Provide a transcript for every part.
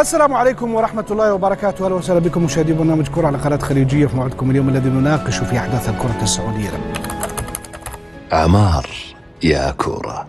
السلام عليكم ورحمة الله وبركاته. أهلا وسهلا بكم مشاهدي برنامج كرة على قناة خليجية في موعدكم اليوم الذي نناقش فيه أحداث الكرة السعودية. عمار يا كورة.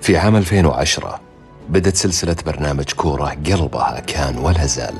في عام 2010 بدت سلسلة برنامج كورة قلبها كان ولا زال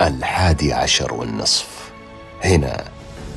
الحادي عشر والنصف. هنا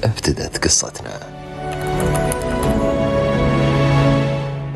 ابتدت قصتنا.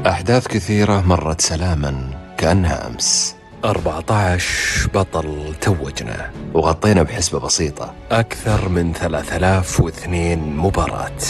أحداث كثيرة مرت سلاما كأنها أمس. 14 بطل توجنا. وغطينا بحسبة بسيطة. أكثر من 3002 مباراة.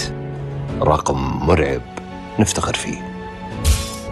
رقم مرعب نفتخر فيه.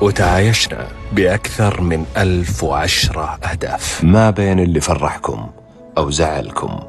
وتعايشنا بأكثر من 1010 أهداف. ما بين اللي فرحكم أو زعلكم.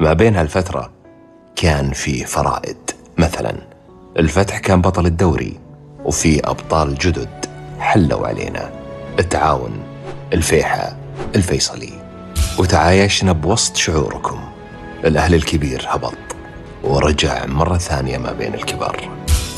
ما بين هالفترة كان في فرائد. مثلا الفتح كان بطل الدوري وفي أبطال جدد حلوا علينا. التعاون الفيحة الفيصلي. وتعايشنا بوسط شعوركم. الأهل الكبير هبط. ورجع مرة ثانية ما بين الكبار.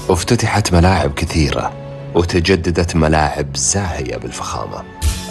وافتتحت ملاعب كثيرة. وتجددت ملاعب زاهية بالفخامة.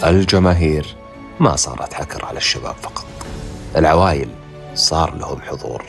الجماهير ما صارت حكر على الشباب فقط. العوائل صار لهم حضور.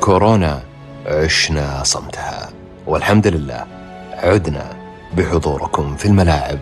كورونا عشنا صمتها. والحمد لله عدنا بحضوركم في الملاعب.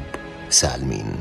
سالمين.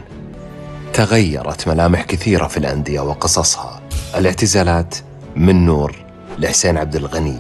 تغيرت ملامح كثيرة في الأندية وقصصها. الاعتزالات من نور لحسين عبد الغني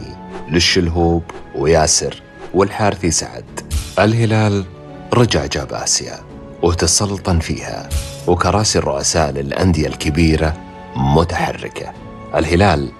للشلهوب وياسر والحارثي سعد. الهلال رجع جاب آسيا وتسلطن فيها وكراسي الرؤساء للأندية الكبيرة متحركة. الهلال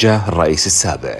جاه الرئيس السابع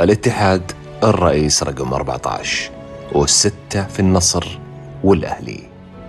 الاتحاد الرئيس رقم 14 والستة في النصر والأهلي.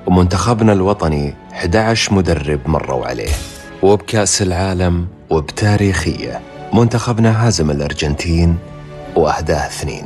ومنتخبنا الوطني 11 مدرب مروا عليه. وبكأس العالم وبتاريخية منتخبنا هازم الأرجنتين وأهداه اثنين.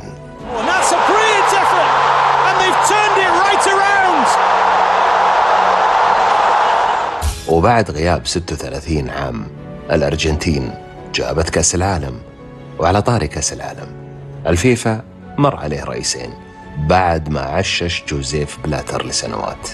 وبعد غياب 36 عام الأرجنتين جابت كأس العالم وعلى طاري كأس العالم. الفيفا مر عليه رئيسين بعد ما عشش جوزيف بلاتر لسنوات.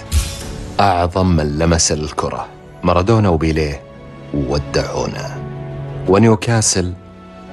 أعظم من لمس الكرة. مارادونا وبيليه ودعونا. ونيوكاسل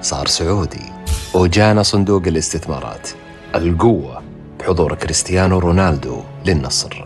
صار سعودي. وجانا صندوق الاستثمارات. القوة بحضور كريستيانو رونالدو للنصر.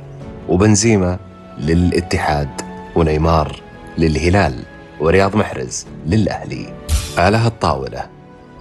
وبنزيما للاتحاد. ونيمار للهلال. ورياض محرز للأهلي. على هالطاولة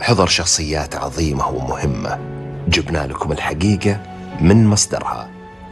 حضر شخصيات عظيمة ومهمة. جبنا لكم الحقيقة من مصدرها.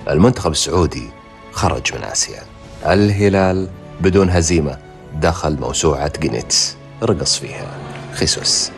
المنتخب السعودي خرج من آسيا. الهلال بدون هزيمة دخل موسوعة جينيتس رقص فيها. خيسوس.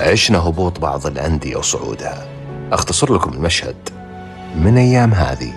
عشنا هبوط بعض الأندية وصعودها. أختصر لكم المشهد. من أيام هذه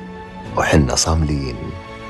وحنا صاملين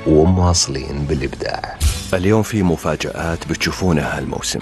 ومواصلين بالإبداع. اليوم في مفاجآت بتشوفونها هالموسم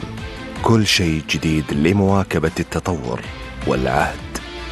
كل شيء جديد لمواكبة التطور والعهد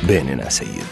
بيننا سيد.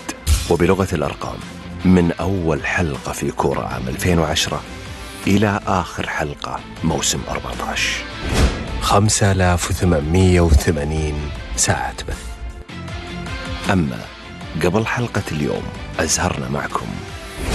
وبلغة الأرقام من أول حلقة في كورة عام 2010 إلى آخر حلقة موسم 14 5880 ساعة بث أما قبل حلقة اليوم أزهرنا معكم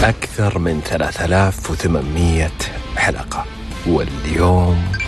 أكثر من 3800 حلقة. Buen día.